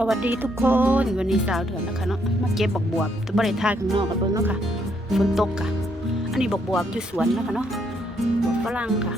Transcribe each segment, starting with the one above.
สวัสดีทุกคนวันนี้สาวเดือนนะคะเนาะมาเก็บบักบวบแต่บ่ได้ทายข้างนอกกันเบิ่งเนาะค่ะฝนตกค่ะ อันนี้บักบวบอยู่สวนนะคะเนาะบวบฝรั่งค่ะ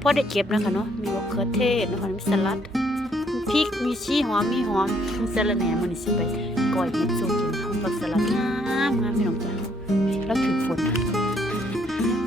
พอได้เก็บนะคะเนาะมีบักเขือเทศนะคะมีสลัดพริกมีชีหอมมีหอมมีสะระแหน่มื้อนี้สิไปก้อยเห็ดสูกินค่ะผักสลัดงามงามพี่น้องจ้ะแล้วถึงฝน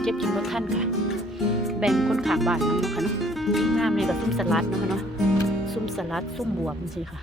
เก็บกินบ่ทันค่ะ แบ่งคนขางบ้านนำเนาะค่ะเนาะงามเลยกับซุ่มสลัดนะคะเนาะ ซุ่มสลัดซุ่มบวบสิค่ะ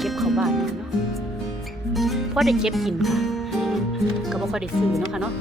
เก็บเข้าบ้านนะคะเนาะพอได้เก็บกินค่ะ ก็บ่ค่อยได้ซื้อเนาะค่ะเนาะ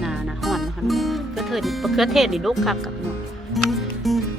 หนาหนาฮ้อนเนาะค่ะเนาะกลือเทศนี่เกลือเทศนี่ลูกคักกับเนาะ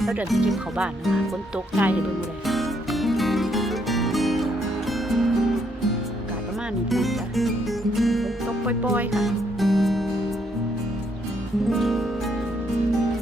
แล้วเดินเก็บเข้าบ้านนะคะฝนตกใจให้เบิ่งบ่ได้อากาศประมาณนี้เนะจ้ะฝนตกปล่อยๆค่ะ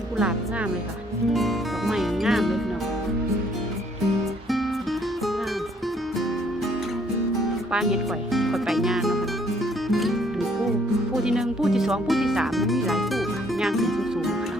กุหลาบงามเลยค่ะดอกไม้งามเลยพี่น้อง ป้าเฮ็ดข่อยข่อยไปงานเนาะค่ะผู้ผู้ที่หนึ่งผู้ที่สองผู้ที่สามมันมีหลายผู้ค่ะย่างขึ้นสูงๆค่ะ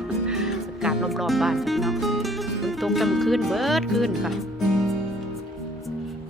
อากาศรอบๆบ้านค่ะพี่น้องฝนตกจำคืนเบิดคืนค่ะ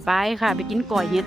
ไปค่ะ ไปกินก่อยเฮ็ด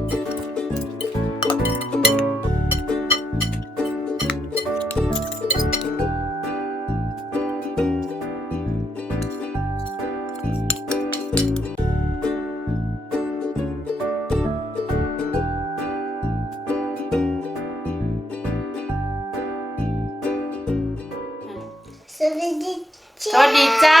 สวัสดีจ้า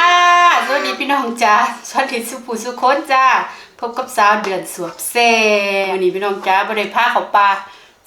สวัสดีพี่น้องจ้า สวัสดีสุภูสุคนจ้า พบกับสาวเดือนสวบเซ่วันนี้พี่น้องจ้าบ่ได้พาเขาป่า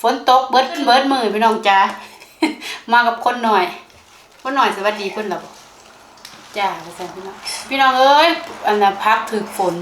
ฝนตกเบิดเบิดมือพี่น้องจ้า มากับคนหน่อย คนหน่อยสวัสดีเพิ่นล่ะบ่จ้าพี่น้อง พี่น้องเอ้ย อันน่ะพักถึกฝน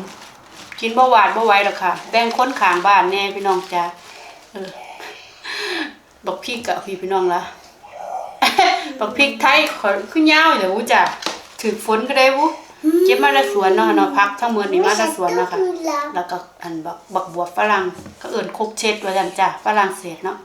กินบ่หวานบ่ไหวหรอกค่ะ แบ่งค้นขางบ้านแน่พี่น้องจ้าเออบักพริกกับพี่พี่น้องละบักพริกไทยขอขึ้นยาวเดี๋ยววูจ้ะ ถึกฝนก็ได้วูเก็บมาจากสวนเนาะเนาะพักทั้งหมดนี่มาจากสวนเนาะค่ะแล้วก็อันบักบักบัวฝรั่งก็เอิ่นคกเช็ดว่าจันจ้ะฝรั่งเศสเนาะ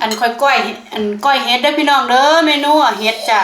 อันค่อยก้อยอันก้อยเฮ็ดเด้อพี่น้องเด้อเมนูอะเฮ็ดจ้ะ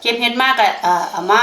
เก็บเฮ็ดมากก็เอ่อเอามา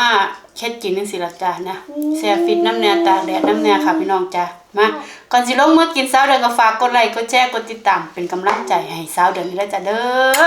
เฮ็ดกินจังซี่ล่ะจ้ะนะแช่ฟิตน้ำแน่ตากแดดน้ำแน่ค่ะพี่น้องจ้ะ มาก่อนสิลงมือกินเช้าเดือนก็ฝากกดไลค์กดแชร์กดติดตามเป็นกำลังใจให้เช้าเดือนนี้ด้วยจ้ะเด้อ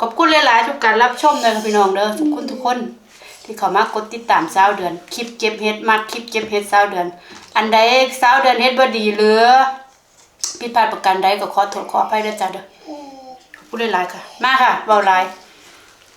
ขอบคุณหลายๆทุกการรับชมเด้อค่ะพี่น้องเด้อทุกคนทุกคน ที่เขามากดติดตามสาวเดือนคลิปเก็บเฮ็ดมากคลิปเก็บเฮ็ดสาวเดือน อันใดสาวเดือนเฮ็ดบ่ดีหรือผิดพลาดประการใดก็ขอโทษขออภัยด้วยจ้ะเด้อขอบคุณหลายๆค่ะ มาค่ะเบาหลาย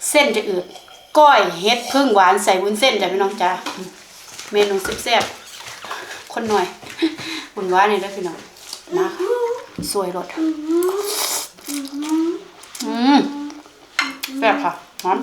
เส้นจะอืดก้อยเฮ็ดพึ่งหวานใส่วุ้นเส้นจ้ะพี่น้องจ้าเมนูแซ่บๆ คนหน่อยวุ้นหวานนี่เด้อพี่น้องมาค่ะสวยรสอืมแซ่บค่ะหอม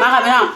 มาค่ะพี่น้อง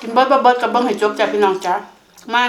กินเบิดเบิดเบิดกับเบิ้งให้จบจ้ะพี่น้องจ้ะมา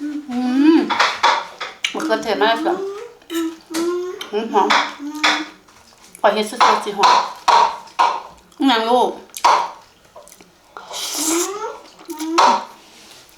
อืมมะเขือเทศมากเลยอืมหอมปล่อยเฮ็ดสุดๆสิหอม งั้นลูก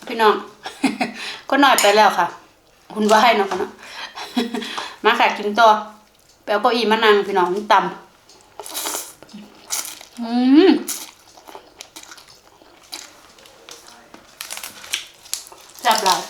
พี่น้อง ก็หน่อยไปแล้วค่ะ คุณว่าให้เนาะค่ะเนาะมาค่ะกินต่อแปลวก็อีมานั่งพี่น้องต่ำอืมแซ่บหลาย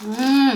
อืม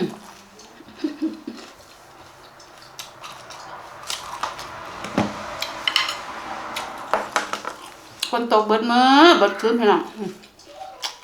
นตกเบิดมือเบิดคืนพี่น้อง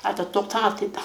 อาจจะตกทั้งอาทิตย์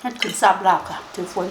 ให้ขึ้นสับหลาค่ะถือฝน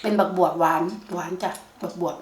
เป็นบักบวบหวาน หวานจ้ะบักบวบ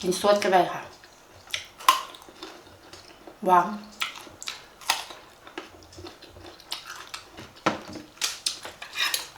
กินสดก็ได้ค่ะ หวาน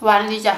หวานดีจ้ะ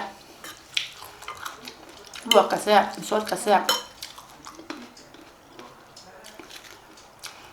ลวกกระแซบสดกระแซบ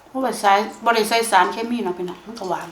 เพราะว่ใช้บริใส่สารเคมีเนาะพี่น้องมันก็หวาน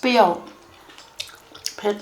เปรี้ยวเผ็ด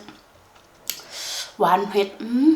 หวานเผ็ดอืม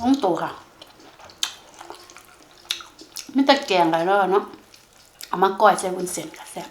ต้องโตค่ะไม่ตะแกงอะไรแล้วเนาะ เอามาก้อยใส่บนเส้นค่ะแซ่บ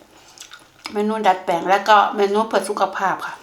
เมนูดัดแปลงแล้วก็เมนูเพื่อสุขภาพค่ะ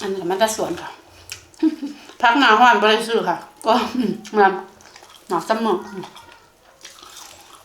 อันนี้มันจะสวนค่ะพักหนาหวานบริสุทธิ์ค่ะ ก็มันหนาเสมอ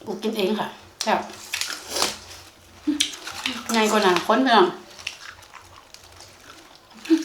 ปลูกินเองค่ะครับไงก็หนาคนเมือง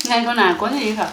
ไงก็หนาคนนี้ค่ะ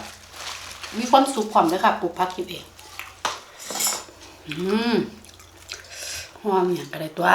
มีความสุขความเลยค่ะปลูกพักกินเอง อืมหอมอย่างกระไรตัว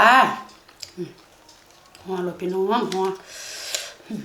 หอมรสพี่น้องหอมอืม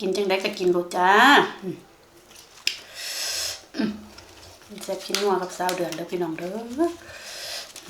กินจังได้ก็กินรจ้าอืมแซ่บกินนัวกับสาวเดือนเด้อพี่น้องเด้อ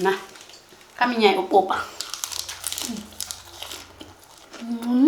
นะข้ามีใหญ่อบๆอะอืม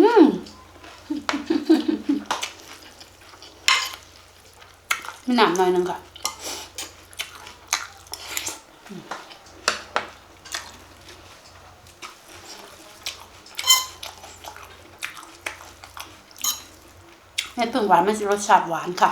มีหนามหน่อยหนึงค่ะเห็ดผึ่งหวานมันสิรสชาติหวานค่ะ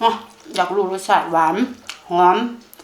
เนาะอยากรู้รสชาติหวาน หอม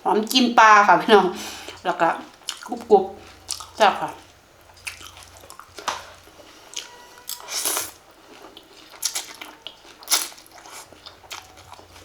หอมกินปลาค่ะพี่น้อง แล้วก็กรุบกรุบแซ่บค่ะ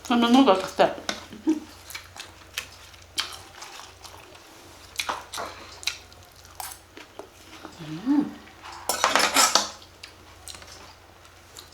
มันนุ่มกับแซ่บ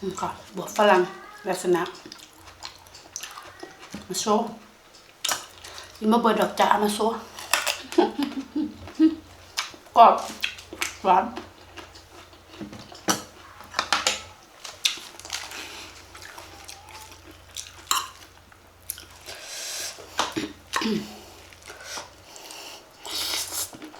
อืมค่ะบวกฝรั่งลักษณะมาโชว์ยิมาเบิดดอกจ้ามาโชว์กรอบหวาน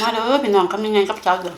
มา เด้อพี่น้องทำยังไงกับเจ้าเด้อ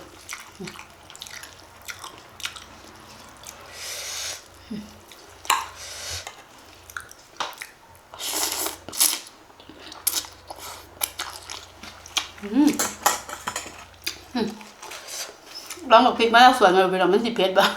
ลองกับพริกมาแล้วสวนเลยไปลองมันสิเผ็ดบ้าง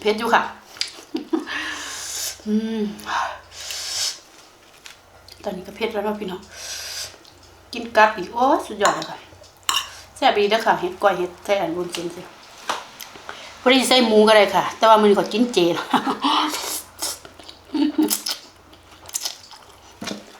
เผ็ดอยู่ค่ะ อืมตอนนี้ก็เผ็ดแล้วเนาะพี่น้องกินกัดอีกโอ้สุดยอดเลยค่ะแซ่บดีเด้อค่ะเห็ดก้อยเห็ดใส่อันบุญเจนสิพอดีใส่หมูก็ได้ค่ะ แต่ว่ามันก็กินเจแล้ว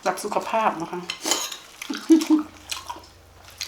รักสุขภาพนะคะ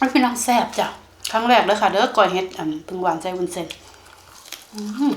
มันเป็นน้ำแซ่บจ้ะครั้งแรกเลยค่ะเด้อก่อยเฮ็ดอันพึ่งหวานใจวุ้นเส้นอืม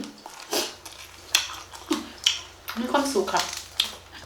ความ สุขค่ะ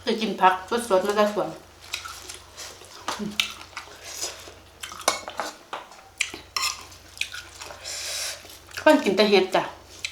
เคยกินผักสดๆมาจากสวนค่อนกินแต่เห็ดจ้ะ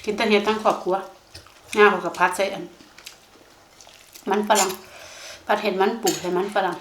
กินแต่เห็ดทั้งครอบครัวงาเขากับพัดใส่อัน มันฝรั่งผัดเห็ดมันปูใส่มันฝรั่ง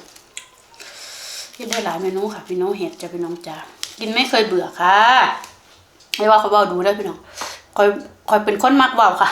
กินได้หลายเมนูค่ะ พี่น้องเห็ดจะพี่น้องจ๋ากินไม่เคยเบื่อค่ะ ไม่ว่าเขาเบาดูได้พี่น้องคอยคอยเป็นคนมักเบาค่ะ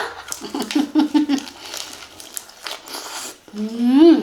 อืม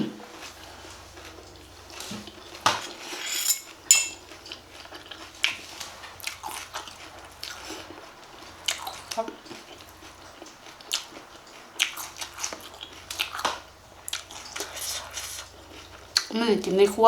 ไม่ได้กินในครัว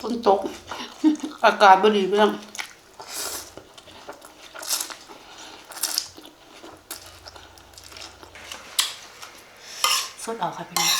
ฝนตก อากาศบ่ดีเรื่อง ค่ะพี่น้อง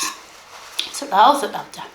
สุดแล้วสุดอับจ้ะ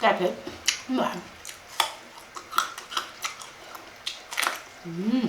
แต่เผ็ดหวานอืม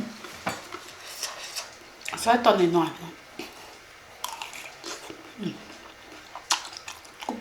ใส่ตอนหน่อยๆ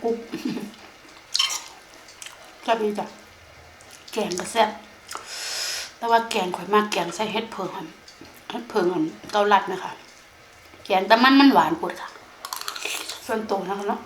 กรุบกรุบจับดีจ้ะแกงก็แซ่บแต่ว่าแกงข่อยมากแกงใส่เห็ดเพิงอันเห็ดเพิงอันเกาลัดนะคะแกงแต่มันมันหวานปวดค่ะ ส่วนตัวนะคะเนาะ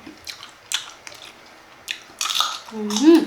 อืม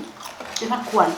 เป็นผักขวน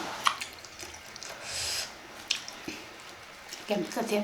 แกงกระเทียม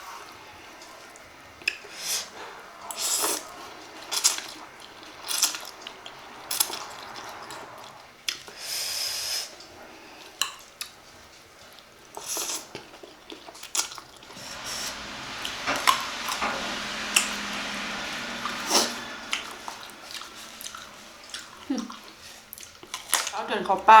เขาปลา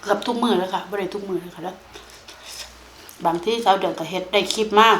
เกือบทุกมือเลยค่ะไม่ได้ทุกมือเลยค่ะแล้วบางที่เช้าเดือนก็เฮ็ดได้คลิปมาก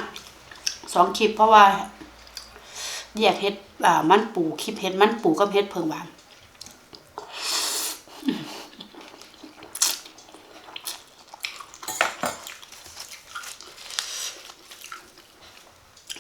สองคลิปเพราะว่าแยกเฮ็ดอ่ามันปูคลิปเฮ็ดมันปูกับเฮ็ดเพิงหวาน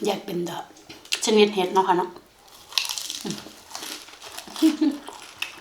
แยกเป็นเดอชนิดเฮ็ดเนาะค่ะเนาะอืม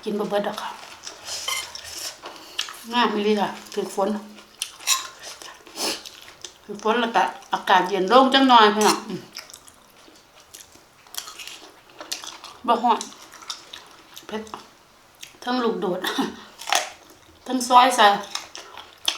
กินบ่เบิดดอกค่ะ งามอีหลีค่ะถือฝนคือฝนแล้วก็อากาศเย็นลงจังหน่อยพี่น้องอืมบ่ฮ้อนเผ็ดทั้งลูกโดด ทั้งซอยใส่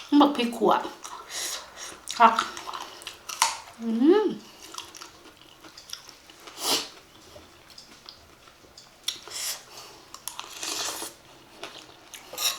ทั้งบักพริกขัวครับอืม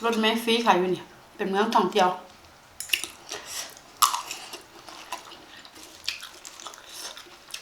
รถเมล์ฟรีขายอยู่เนี่ย เป็นเมืองท่องเที่ยว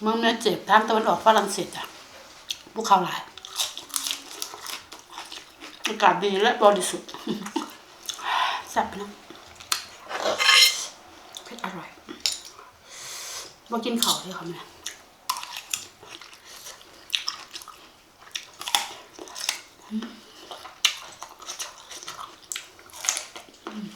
เมืองเนื้อเจ็บทางตะวันออกฝรั่งเศสจ้ะภูเขาหลายอากาศดีและบริสุทธิ์แซ่บนะเผ็ดอร่อยมากินเขาวเลยค่ะแม่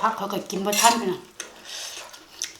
พักเขาก็กินบ่ทันไปนะ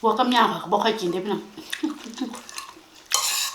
หัวกับยาค่ะเขาบ่ค่อยกินได้พี่น้อง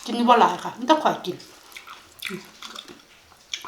กินบ่หลายค่ะมันต้องค่อยกิน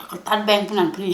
ก็ตัดแบ่งผู้นั้นผู้นี้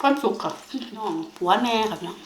ความสุขค่ะน้องผัวแม่ค่ะพี่น้อง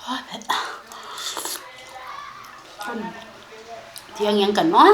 โอ้ยเผ็ดคนเที่ยงยังกันเนาะ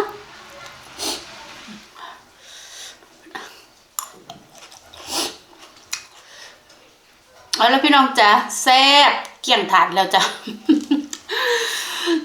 เอาแล้วพี่น้องจ้ะแซ่บเกี่ยงถาดแล้วจ้ะ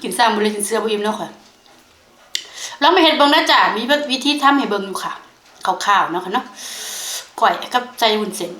กินซ้ำบริกินเสื้อบุอิมแล้วค่ะล้วมาเห็ดเบิ่งนะจ้ะมีวิธีทำให้เบิ่งอยู่ค่ะข้าวๆเนาะค่ะเนาะก่อยกับใจวุ้นเส้น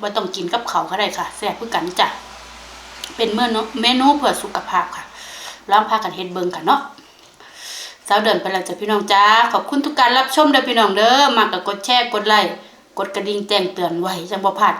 ว่าต้องกินกับเขาก็ได้ค่ะแซ่บคือกันจ้ะเป็นเมื่อเมนูเพื่อสุขภาพค่ะลองพากันเฮ็ดเบิ่งกันเนาะสาวเดินไปแล้วจ้ะพี่น้องจ้าขอบคุณทุกการรับชมเด้อพี่น้องเด้อมากก็กดแชร์กดไลค์กดกระดิ่งแจ้งเตือนไว้จังบ่พลาด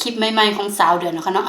คลิปใหม่ๆของสาวเดือนนะคะเนาะ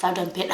สาวเดือนเพชร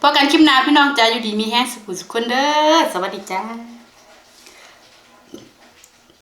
พอกันคลิปหน้าพี่น้องจ้าอยู่ดีมีแห้งสุขสุขคนเด้อสวัสดีจ้า